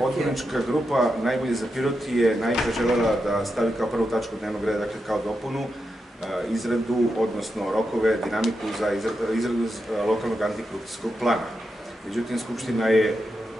Odbornička grupa Najbolje za Piroti je najpre želela da stavi kao prvu tačku dnevnog reda, dakle kao dopunu, e, izradu, odnosno rokove, dinamiku za izra- izradu e, lokalnog antikorupcijskog plana. Međutim, Skupština je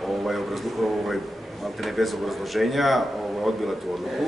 ovaj, obrazlo, ovaj, maltene bez obrazloženja ovaj, odbila tu odluku.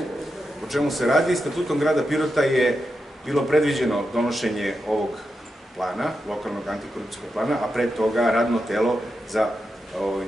O čemu se radi? Statutom grada Pirota je bilo predviđeno donošenje ovog plana, lokalnog antikorupcijskog plana, a pre toga radno telo za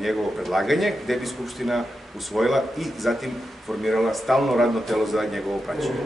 njegovo predlaganje, gde bi Skupština usvojila i zatim formirala stalno radno telo za njegovo praćenje.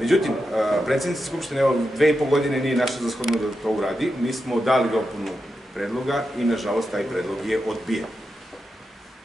Međutim, a, predsednica Skupštine evo, dve i po godine nije našla za shodno da to uradi. Mi smo dali dopunu predloga i, nažalost, taj predlog je odbijen.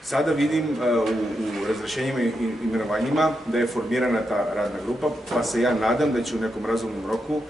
Sada vidim u, u razrešenjima i imenovanjima da je formirana ta radna grupa, pa se ja nadam da će u nekom razumnom roku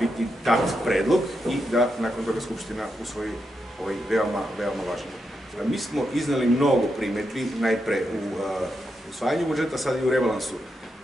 biti dat predlog i da nakon toga Skupština usvoji ovaj veoma, veoma važan. Mi smo iznali mnogo primetbi, najpre u a, usvajanju budžeta, sad i u rebalansu.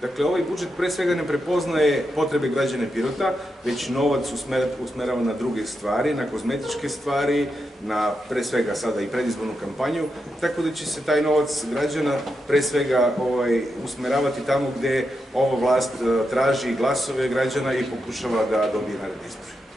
Dakle, ovaj budžet pre svega ne prepoznaje potrebe građane Pirota, već novac usmer, usmerava na druge stvari, na kozmetičke stvari, na pre svega sada i predizbornu kampanju, tako da će se taj novac građana pre svega ovaj, usmeravati tamo gde ova vlast eh, traži glasove građana i pokušava da dobije naredne izbore.